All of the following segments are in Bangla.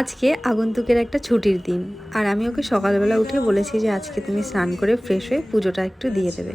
আজকে আগন্তুকের একটা ছুটির দিন। আর আমি ওকে সকালবেলা উঠে বলেছি যে আজকে তুমি স্নান করে ফ্রেশ হয়ে পুজোটা একটু দিয়ে দেবে।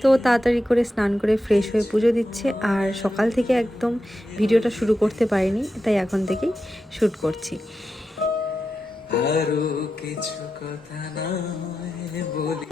তো তাড়াতাড়ি করে স্নান করে ফ্রেশ হয়ে পুজো দিচ্ছে। আর সকাল থেকে একদম ভিডিওটা শুরু করতে পারিনি তাই এখন থেকেই শ্যুট করছি।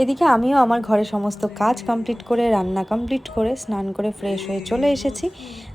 এদিকে আমিও আমার ঘরে সমস্ত কাজ কমপ্লিট করে রান্না কমপ্লিট করে স্নান করে ফ্রেশ হয়ে চলে এসেছি।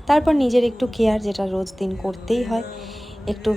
তারপর নিজের একটু কেয়ার যেটা রোজ দিন করতেই হয় একটু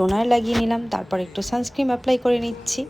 টোনার লাগিয়ে নিলাম, তারপর একটু সানস্ক্রিন অ্যাপ্লাই করে নিচ্ছি।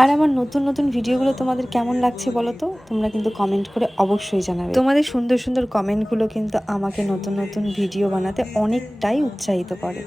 আর আমার নতুন নতুন ভিডিওগুলো তোমাদের কেমন লাগছে বলো তো? তোমরা কিন্তু কমেন্ট করে অবশ্যই জানাবে। তোমাদের সুন্দর সুন্দর কমেন্টগুলো কিন্তু আমাকে নতুন নতুন ভিডিও বানাতে অনেকটাই উৎসাহিত করে।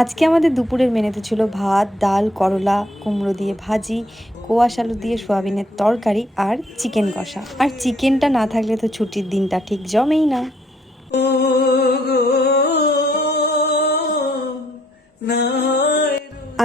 আজকে আমাদের দুপুরের মেনুতে ছিল ভাত, ডাল, করলা, কুমড়ো দিয়ে ভাজি, কোয়াশ আলু দিয়ে সোয়াবিনের তরকারি আর চিকেন কষা। আর চিকেনটা না থাকলে তো ছুটির দিনটা ঠিক জমেই না।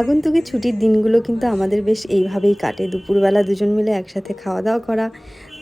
আগন্তুকে ছুটির দিনগুলো কিন্তু আমাদের বেশ এইভাবেই কাটে। দুপুরবেলা দুজন মিলে একসাথে খাওয়া দাওয়া করা,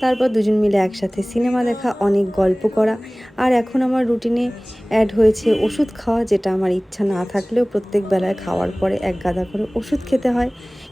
তারপর দুজন মিলে একসাথে সিনেমা দেখা, অনেক গল্প করা। আর এখন আমার রুটিনে অ্যাড হয়েছে ওষুধ খাওয়া, যেটা আমার ইচ্ছা না থাকলেও প্রত্যেক বেলায় খাওয়ার পরে এক গাদা করে ওষুধ খেতে হয়।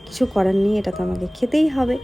কিছু করার নেই, এটা তো আমাকে খেতেই হবে।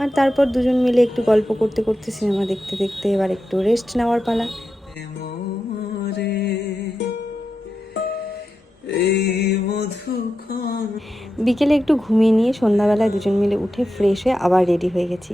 আর তারপর দুজন মিলে একটু গল্প করতে করতে সিনেমা দেখতে দেখতে এবার একটু রেস্ট নেওয়ার পালা। বিকেলে একটু ঘুমিয়ে নিয়ে সন্ধ্যাবেলায় দুজন মিলে উঠে ফ্রেশ হয়ে আবার রেডি হয়ে গেছি।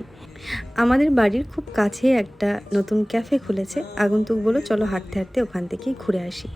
আমাদের বাড়ির খুব কাছে একটা নতুন ক্যাফে খুলেছে। আগন্তুক বলো, চলো হাঁটতে হাঁটতে ওখান থেকেই ঘুরে আসি।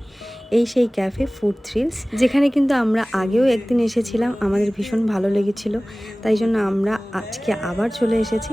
এই সেই ক্যাফে ফুড থ্রিলস যেখানে কিন্তু আমরা আগেও একদিন এসেছিলাম, আমাদের ভীষণ ভালো লেগেছিল। তাই জন্য আমরা আজকে আবার চলে এসেছি।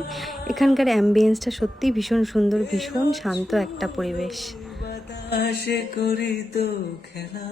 এখানকার অ্যাম্বিয়েন্সটা সত্যিই ভীষণ সুন্দর, ভীষণ শান্ত একটা পরিবেশ। করি তো খেলা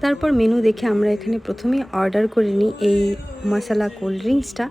তারপর মেনু দেখে আমরা এখানে প্রথমে অর্ডার করে নিই এই মশালা কোল্ড ড্রিঙ্কসটা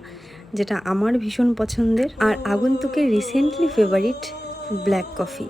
যেটা আমার ভীষণ পছন্দের। আর আগন্তুকের রিসেন্টলি ফেভারিট ব্ল্যাক কফি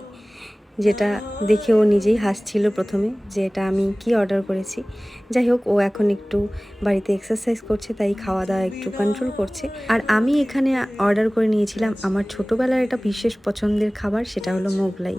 যেটা দেখে ও নিজেই হাসছিল প্রথমে যে এটা আমি কি অর্ডার করেছি। যাই হোক, ও এখন একটু বাড়িতে এক্সারসাইজ করছে, তাই খাওয়া দাওয়া একটু কন্ট্রোল করছে। আর আমি এখানে অর্ডার করে নিয়েছিলাম আমার ছোটোবেলার একটা বিশেষ পছন্দের খাবার, সেটা হলো মোগলাই।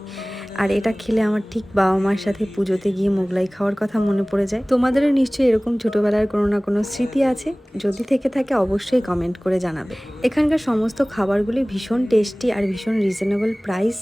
আর এটা খেলে আমার ঠিক বাবা মার সাথে পুজোতে গিয়ে মোগলাই খাওয়ার কথা মনে পড়ে যায়। তোমাদেরও নিশ্চয়ই এরকম ছোটোবেলার কোনো না কোনো স্মৃতি আছে? যদি থেকে থাকে, অবশ্যই কমেন্ট করে জানাবে। এখানকার সমস্ত খাবারগুলি ভীষণ টেস্টি আর ভীষণ রিজনেবল প্রাইস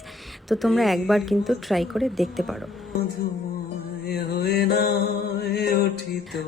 তো তোমরা একবার কিন্তু ট্রাই করে দেখতে পারো।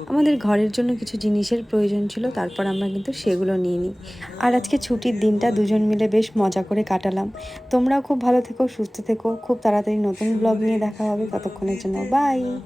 আমাদের ঘরের জন্য কিছু জিনিসের প্রয়োজন ছিল, তারপর আমরা কিন্তু সেগুলো নিয়ে নিই। আর আজকে ছুটির দিনটা দুজন মিলে বেশ মজা করে কাটালাম। তোমরাও খুব ভালো থেকো, সুস্থ থেকো। খুব তাড়াতাড়ি নতুন ব্লগ নিয়ে দেখা হবে। ততক্ষণের জন্য বাই